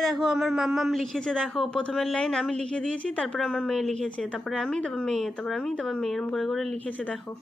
দেখো, আমার মাম্মাম লিখেছে, দেখো, প্রথমের লাইন আমি লিখে দিয়েছি, তারপরে আমার মেয়ে লিখেছে, তারপরে আমি, তারপর মেয়ে, তারপর আমি, তারপর মেয়ে, এরম করে করে লিখেছে, দেখো,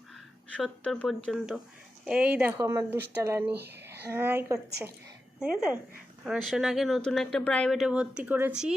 সত্তর পর্যন্ত। এই দেখো আমার দুষ্টালানি, হাই করছে ঠিক আছে আমার সোনাকে নতুন একটা প্রাইভেটে ভর্তি করেছি,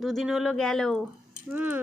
দুদিন হলো গেল, হুম,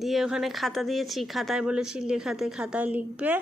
দিয়ে ওখানে খাতা দিয়েছি, খাতায় বলেছি, লেখাতে খাতায় লিখবে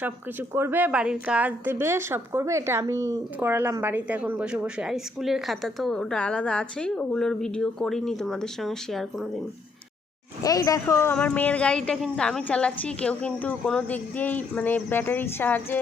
সব কিছু করবে, বাড়ির কাজ দেবে, সব করবে। এটা আমি করালাম বাড়িতে, এখন বসে বসে। আর স্কুলের খাতা তো ওটা আলাদা আছেই, ওগুলোর ভিডিও করিনি, তোমাদের সঙ্গে শেয়ার কোনো দিন এই দেখো, আমার মেয়ের গাড়িটা কিন্তু আমি চালাচ্ছি, কেউ কিন্তু কোনো দিক দিয়েই মানে ব্যাটারির সাহায্যে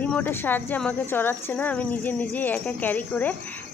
রিমোটের সাহায্যে আমাকে চড়াচ্ছে না, আমি নিজে নিজেই একা ক্যারি করে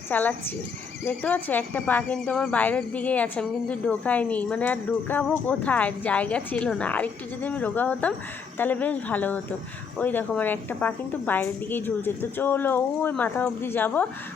চালাচ্ছি। দেখতে পাচ্ছ? একটা পা কিন্তু আমার বাইরের দিকেই আছে আমি কিন্তু ঢোকাইনি। মানে আর ঢোকাবো কোথায়? জায়গা ছিল না। আর একটু যদি আমি রোগা হতাম তাহলে বেশ ভালো হতো। ওই দেখো মানে একটা পা কিন্তু বাইরের দিকেই ঝুলছে। তো চলো ওই মাথা অবধি যাব।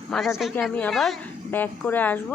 মাথা থেকে আমি আবার ব্যাক করে আসব।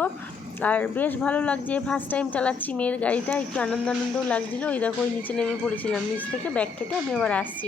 আর বেশ ভালো লাগছে ফার্স্ট টাইম চালাচ্ছি মেয়ের গাড়িটা, একটু আনন্দ আনন্দও লাগছিল। ওই দেখো, ওই নিচে নেমে পড়েছিলাম, নিচ থেকে ব্যাগ কেটে আমি আবার আসছি।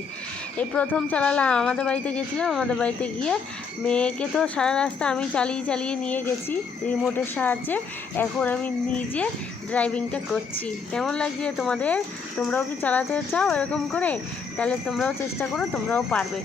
এই প্রথম চালালাম, আমাদের বাড়িতে গেছিলাম, আমাদের বাড়িতে গিয়ে মেয়েকে তো সারা রাস্তা আমি চালিয়ে চালিয়ে নিয়ে গেছি রিমোটের সাহায্যে। এখন আমি নিজে ড্রাইভিংটা করছি। কেমন লাগছে তোমাদের? তোমরাও কি চালাতে চাও এরকম করে? তাহলে তোমরাও চেষ্টা করো, তোমরাও পারবে।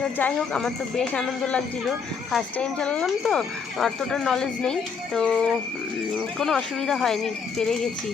তো যাই হোক আমার তো বেশ আনন্দ লাগছিল। ফার্স্ট টাইম চালালাম তো অতটা নলেজ নেই। তো কোনো অসুবিধা হয়নি পেরে গেছি।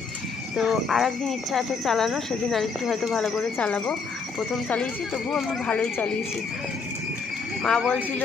তো আর একদিন ইচ্ছা আছে চালানো সেদিন আরেকটু হয়তো ভালো করে চালাবো। প্রথম চালিয়েছি তবুও আমি ভালোই চালিয়েছি। মা বলছিল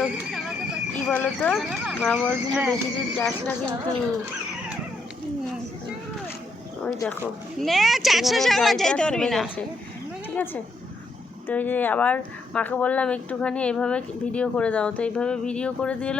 কি বলো তো মা বলছিল বেশি দূর যাস না কিন্তু। ওই দেখো। ঠিক আছে? তো ওই যে আবার মাকে বললাম, একটুখানি এইভাবে ভিডিও করে দাও। তো এইভাবে ভিডিও করে দিল।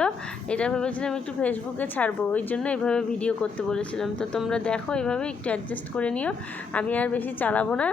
এটা ভেবেছিলাম একটু ফেসবুকে ছাড়বো, ওই জন্য এইভাবে ভিডিও করতে বলেছিলাম। তো তোমরা দেখো এইভাবে একটু অ্যাডজাস্ট করে নিও। আমি আর বেশি চালাবো না,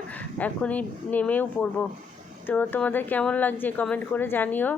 এখনই নেমেও পড়ব। তো তোমাদের কেমন লাগছে? কমেন্ট করে জানিও।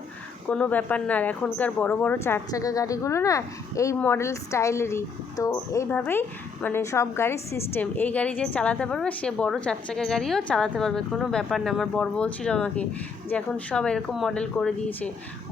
কোনো ব্যাপার না। আর এখনকার বড় বড় চার চাকা গাড়িগুলো না, এই মডেল স্টাইলেরই তো এইভাবেই মানে সব গাড়ির সিস্টেম এই গাড়ি যে চালাতে পারবে, সে বড় চার চাকা গাড়িও চালাতে পারবে। কোনো ব্যাপার না। আমার বর বলছিল আমাকে যে এখন সব এরকম মডেল করে দিয়েছে।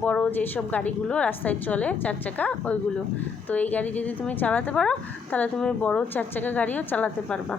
বড় যেসব গাড়িগুলো রাস্তায় চলে চার চাকা ওইগুলো। তো এই গাড়ি যদি তুমি চালাতে পারো, তাহলে তুমি বড় চার চাকা গাড়িও চালাতে পারবা।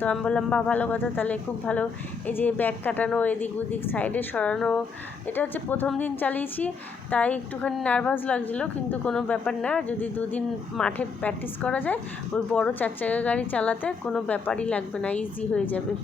তো আমি বললাম বা ভালো কথা, তাহলে খুব ভালো। এই যে ব্যাগ কাটানো, এদিক ওদিক সাইডে সরানো, এটা হচ্ছে প্রথম দিন চালিয়েছি, তাই একটুখানি নার্ভাস লাগছিল, কিন্তু কোনো ব্যাপার না, যদি দুদিন মাঠে প্র্যাকটিস করা যায়, ওই বড় চার চাকা গাড়ি চালাতে কোনো ব্যাপারই লাগবে না ইজি হয়ে যাবে।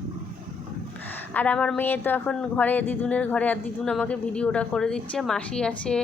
আর আমার মেয়ে তো এখন ঘরে, দিদুনের ঘরে, আর দিদুন আমাকে ভিডিওটা করে দিচ্ছে। মাসি আছে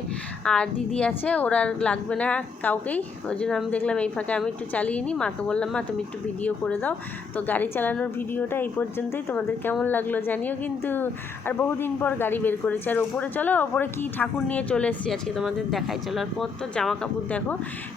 আর দিদি আছে, ওরা লাগবে না কাউকেই। ওই জন্য আমি দেখলাম এই ফাঁকে আমি একটু চালিয়ে নিই। মাকে বললাম, মা, তুমি একটু ভিডিও করে দাও। তো গাড়ি চালানোর ভিডিওটা এই পর্যন্তই। তোমাদের কেমন লাগল জানিও কিন্তু। আর বহুদিন পর গাড়ি বের করেছে। আর ওপরে চলো, ওপরে কি ঠাকুর নিয়ে চলে এসেছি আজকে তোমাদের দেখাই। চলো, আর কত জামা কাপড় দেখো।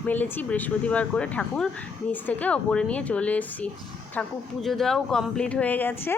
মেলেছি বৃহস্পতিবার করে ঠাকুর নিচ থেকে ওপরে নিয়ে চলে এসেছি। ঠাকুর পুজো দেওয়াও কমপ্লিট হয়ে গেছে।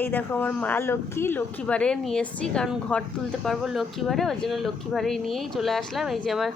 এই দেখো আমার মা লক্ষ্মী লক্ষ্মীবারে নিয়ে এসেছি, কারণ ঘর তুলতে পারব লক্ষ্মীবারে ওই জন্য লক্ষ্মীবারে নিয়েই চলে আসলাম। এই যে আমার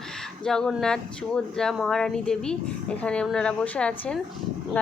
জগন্নাথ, সুভদ্রা, মহারানী দেবী, এখানে ওনারা বসে আছেন।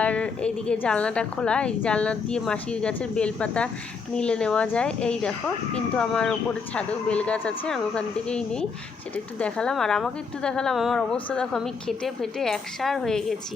আর এইদিকে জানলাটা খোলা, এই জানলা দিয়ে মাসির গাছের বেলপাতা নিলে নেওয়া যায়। এই দেখো, কিন্তু আমার ওপরে ছাদেও বেল গাছ আছে, আমি ওখান থেকেই নেই, সেটা একটু দেখালাম। আর আমাকে একটু দেখালাম, আমার অবস্থা দেখো, আমি খেটে ফেটে একসার হয়ে গেছি।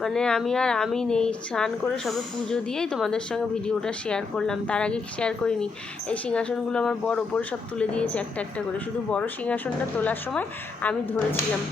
মানে আমি আর আমি নেই। স্নান করে সবে পুজো দিয়েই তোমাদের সঙ্গে ভিডিওটা শেয়ার করলাম। তার আগে শেয়ার করিনি। এই সিংহাসনগুলো আমার বড় ওপরে সব তুলে দিয়েছে একটা একটা করে। শুধু বড় সিংহাসনটা তোলার সময় আমি ধরেছিলাম।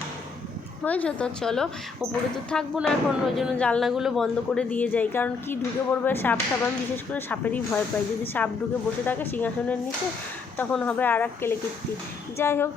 হয়েছে তো? চলো, ওপরে তো থাকব না এখন। ওই জন্য জানলাগুলো বন্ধ করে দিয়ে যাই। কারণ কি ঢুকে পড়বে সাপ সাপ আমি বিশেষ করে সাপেরই ভয় পাই। যদি সাপ ঢুকে বসে থাকে সিংহাসনের নিচে, তখন হবে আর এক কেলেকিত্তি যাই হোক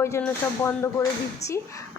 ওই জন্য সব বন্ধ করে দিচ্ছি।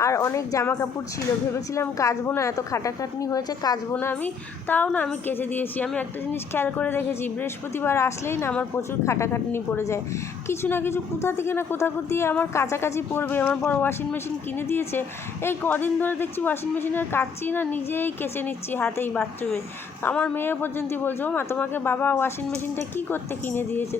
আর অনেক জামা কাপড় ছিল। ভেবেছিলাম কাচবো না, এত খাটাখাটনি হয়েছে, কাচবো না আমি। তাও না আমি কেচে দিয়েছি। আমি একটা জিনিস খেয়াল করে দেখেছি, বৃহস্পতিবার আসলেই না আমার প্রচুর খাটাখাটনি পড়ে যায়। কিছু না কিছু কোথা থেকে না কোথা দিয়ে আমার কাছাকাছি পড়বে, আমার বড় ওয়াশিং মেশিন কিনে দিয়েছে। এই কদিন ধরে দেখছি ওয়াশিং মেশিনের কাচ্ছি না, নিজেই কেচে নিচ্ছি হাতেই বাথরুমে আমার মেয়ে পর্যন্ত বলছে মা তোমাকে বাবা ওয়াশিং মেশিনটা কী করতে কিনে দিয়েছে?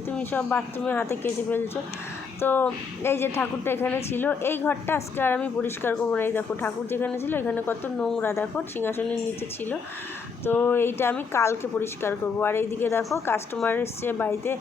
তুমি সব বাথরুমে হাতে কেচে ফেলছো। তো এই যে ঠাকুরটা এখানে ছিল, এই ঘরটা আজকে আর আমি পরিষ্কার করব না। এই দেখো ঠাকুর যেখানে ছিল, এখানে কত নোংরা দেখো, সিংহাসনের নিচে ছিল। তো এইটা আমি কালকে পরিষ্কার করব। আর এইদিকে দেখো কাস্টমার এসছে বাড়িতে,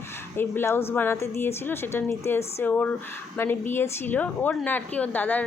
এই ব্লাউজ বানাতে দিয়েছিল, সেটা নিতে এসছে। ওর মানে বিয়ে ছিল, ওর না আর কি, ওর দাদার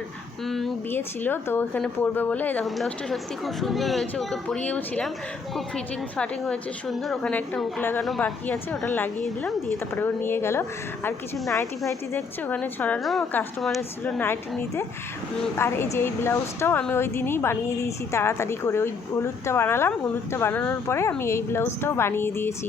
বিয়ে ছিল। তো ওখানে পরবে বলে, এই দেখো ব্লাউজটা সত্যি খুব সুন্দর হয়েছে, ওকে পরিয়েও ছিলাম খুব ফিটিং ফাটিং হয়েছে, সুন্দর। ওখানে একটা হুক লাগানো বাকি আছে, ওটা লাগিয়ে দিলাম, দিয়ে তারপরে ও নিয়ে গেল। আর কিছু নাইটি ফাইটি দেখছে, ওখানে ছড়ানো কাস্টমার এসেছিল নাইটি নিতে। আর এই যে এই ব্লাউজটাও আমি ওই দিনই বানিয়ে দিয়েছি, তাড়াতাড়ি করে। ওই হলুদটা বানালাম, হলুদটা বানানোর পরে আমি এই ব্লাউজটাও বানিয়ে দিয়েছি।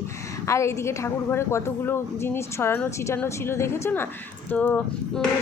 আর এইদিকে ঠাকুর ঘরে কতগুলো জিনিস ছড়ানো, ছিটানো ছিল দেখেছ না? তো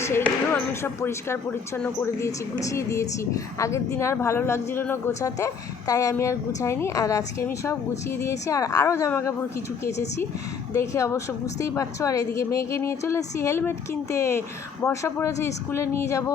সেইগুলো আমি সব পরিষ্কার পরিচ্ছন্ন করে দিয়েছি, গুছিয়ে দিয়েছি। আগের দিন আর ভালো লাগছিল না গোছাতে, তাই আমি আর গুছাইনি। আর আজকে আমি সব গুছিয়ে দিয়েছি, আর আরও জামা কাপড় কিছু কেচেছি। দেখে অবশ্য বুঝতেই পারছ, আর এদিকে মেয়েকে নিয়ে চলে এসেছি হেলমেট কিনতে। বর্ষা পড়েছে, স্কুলে নিয়ে যাব।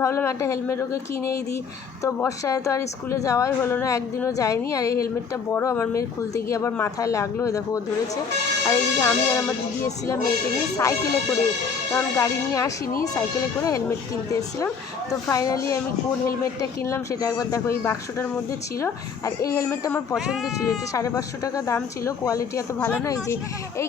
ভাবলাম একটা হেলমেট ওকে কিনেই দিই। তো বর্ষায় তো আর স্কুলে যাওয়াই হলো না, একদিনও যায়নি। আর এই হেলমেটটা বড়, আমার মেয়ের খুলতে গিয়ে আবার মাথায় লাগল। দেখো ধরেছে আর এদিকে আমি আর আমার দিদি এসেছিলাম মেয়েকে নিয়ে সাইকেলে করে। কারণ গাড়ি নিয়ে আসিনি, সাইকেলে করে হেলমেট কিনতে এসেছিলাম। তো ফাইনালি আমি কোন হেলমেটটা কিনলাম সেটা একবার দেখো, এই বাক্সটার মধ্যে ছিল। আর এই হেলমেটটা আমার পছন্দ ছিল। এটা সাড়ে পাঁচশো টাকা দাম ছিল কোয়ালিটি এত ভালো নয় যে এই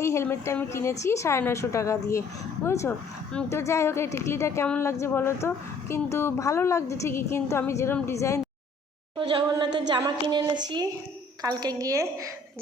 এই হেলমেটটা আমি কিনেছি সাড়ে নয়শো টাকা দিয়ে। বুঝছ? তো যাই হোক, এই টিকলিটা কেমন লাগছে বলো তো? কিন্তু ভালো লাগছে ঠিকই, কিন্তু আমি যেরকম ডিজাইন জগন্নাথের জামা কিনে এনেছি। কালকে গিয়ে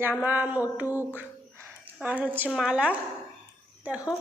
জামা, মটুক আর হচ্ছে মালা। দেখো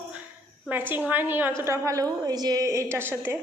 ম্যাচিং হয়নি অতটা ভালো এই যে এইটার সাথে।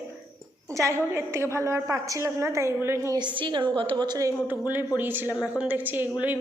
যাই হোক, এর থেকে ভালো আর পাচ্ছিলাম না, তাই এগুলোই নিয়ে এসেছি। কারণ গত বছর এই মুটুকগুলোই পরিয়েছিলাম। এখন দেখছি এগুলোই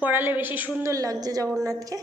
পরালে বেশি সুন্দর লাগছে জগন্নাথকে।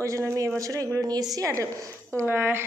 ওই জন্য আমি এবছর এগুলো নিয়ে এসেছি। আর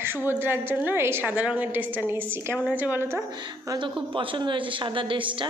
সুভদ্রার জন্য এই সাদা রঙের ড্রেসটা নিয়ে এসেছি। কেমন হয়েছে বলো তো? আমার তো খুব পছন্দ হয়েছে সাদা ড্রেসটা।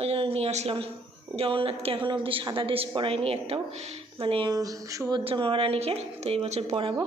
ওই জন্য নিয়ে আসলাম। জগন্নাথকে এখনও অবধি সাদা ড্রেস পরাইনি একটাও। মানে সুভদ্রা মহারানীকে তো এই বছর পরাবো।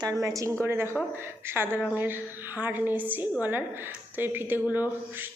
তার ম্যাচিং করে দেখো, সাদা রঙের হার নিয়ে এসেছি গলার। তো এই ফিতেগুলো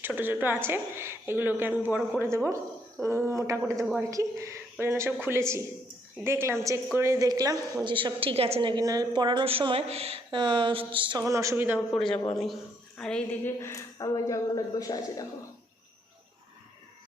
ছোট ছোট আছে, এগুলোকে আমি বড় করে দেবো মোটা করে দেবো আর কি। ওই জন্য সব খুলেছি। দেখলাম চেক করে দেখলাম যে সব ঠিক আছে নাকি না? পড়ানোর সময় তখন অসুবিধা পড়ে যাব আমি। আর এই দিকে আমার জগন্নাথ বসে আছে, দেখো।